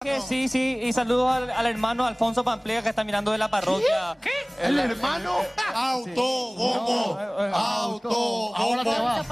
Que sí, sí, y saludos al, al hermano Alfonso Pamplea que está mirando de la parroquia. ¿Qué? El hermano. Autobombo. No, eh, eh, Ahora va.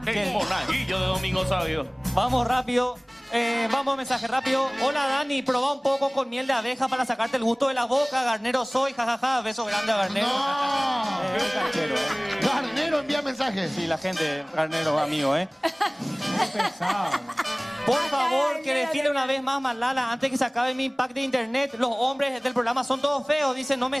El monaguillo de Domingo Sabio. Vamos rápido. Eh, vamos, mensaje rápido. Hola Dani, probá un poco con miel de abeja para sacarte el gusto de la boca. Garnero soy, jajaja. Beso grande a Garnero. No. Eh, canchero, eh. Garnero envía mensajes. Sí, la gente, Garnero, amigo, ¿eh? Por favor, que define una vez más, Malala, antes que se acabe mi pack de internet. Los hombres del programa son todos feos. Dice, no me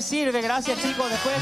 sirve. Gracias, chicos. Después,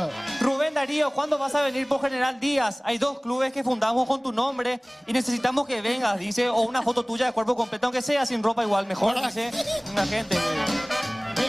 Rubén Darío, ¿cuándo vas a venir por General Díaz? Hay dos clubes que fundamos con tu nombre y necesitamos que vengas, dice, o una foto tuya de cuerpo completo, aunque sea sin ropa igual, mejor, dice una gente.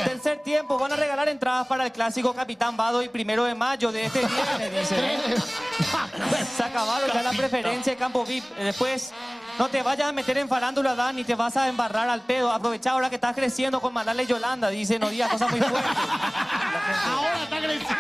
Tercer tiempo, van a regalar entradas para el clásico Capitán Vado y primero de mayo de este viernes, dice. Se acabaron ya la preferencia de Campo VIP. Eh, Después, no te vayas a meter en farándula, Dan, y te vas a embarrar al pedo. Aprovecha ahora que estás creciendo con Malala y Yolanda, dice, no digas cosas muy fuertes. Ahora está creciendo.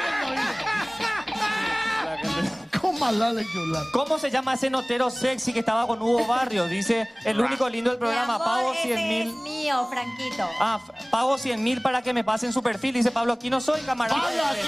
Con Malala y Yolanda. ¿Cómo se llama ese notero sexy que estaba con Hugo Barrios? Dice, el único lindo del programa, Mi amor, pago ese 100 mil. es mío, Franquito. Ah, pago 100 mil para que me pasen su perfil. Dice Pablo Aquino, soy camarada. ¡Pablo Beto.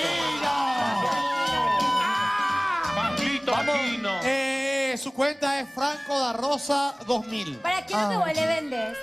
Pablito. Aquino. Eh, su cuenta es Franco da Rosa 2000. ¿Para qué no me vuelve a vender?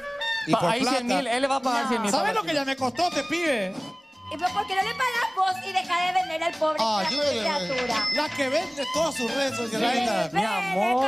Y Pa- por ahí 100 mil, él le va a pagar No. 100 mil. ¿Sabes lo que ya me costó, te pibe? ¿Y pero por qué no le pagas vos y deja de vender al pobre Ah, la pobre criatura? La que vende todas sus redes sociales. mi amor.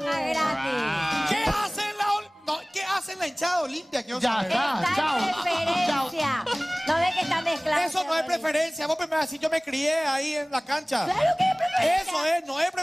gratis. ¿Qué hacen la, ol- no, ¿Qué hacen la hinchada olimpia? Quiero Ya saber. está. Chao. en preferencia. No ve que está mezclando. Eso no es preferencia. Vos me vas a decir, yo me crié ahí en la cancha. Claro que es preferencia. Eso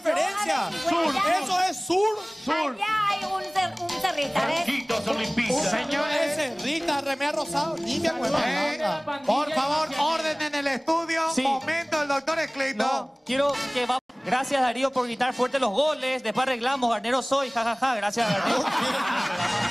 preferencia. Sur. Eso es sur. Sur. Allá hay un, cer- un cerrita. Franquitos Olimpista. Señores. Ese, Rita, remea rosado, limpia Eh, por favor, orden en el estudio. Sí. Momento del doctor Escleito. No, quiero que va. Gracias Darío por gritar fuerte los goles. Después arreglamos, Garnero soy, jajaja. Gracias Garnero.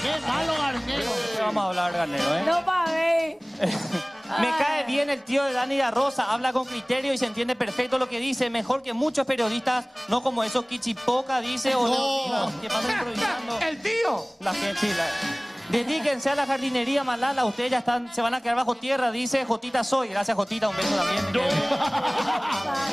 Qué malo Garnero. ¿Qué vamos a hablar, Garnero, eh? No pagué. Me cae bien el tío de Dani da Rosa, habla con criterio y se entiende perfecto lo que dice, mejor que muchos periodistas, no como esos Kichipoca dice o Leonidas, que pasan improvisando. El tío. La gente, sí, la- Dedíquense a la jardinería Malala, ustedes ya están, se van a quedar bajo tierra, dice Jotita Soy. Gracias Jotita, un beso también.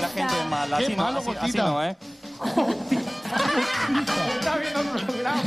La gente es mala, Qué así no, así, así Jotita. no, ¿eh? Está viendo el programa.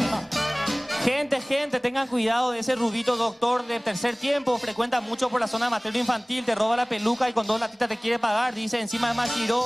Gente, gente, tengan cuidado de ese rubito doctor de tercer tiempo. Frecuenta mucho por la zona materno infantil, te roba la peluca y con dos latitas te quiere pagar. Dice, encima de Machiró,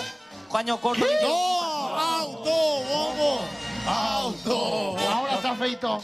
paño corto. No, auto, bombo. Auto. Ahora está feito.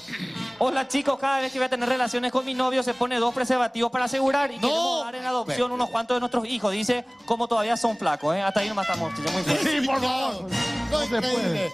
Hola chicos, cada vez que voy a tener relaciones con mi novio se pone dos preservativos para asegurar y No. queremos dar en adopción unos cuantos de nuestros hijos. Dice, como todavía son flacos, ¿eh? Hasta ahí nomás estamos, muy. Sí, por favor. No, No se puede.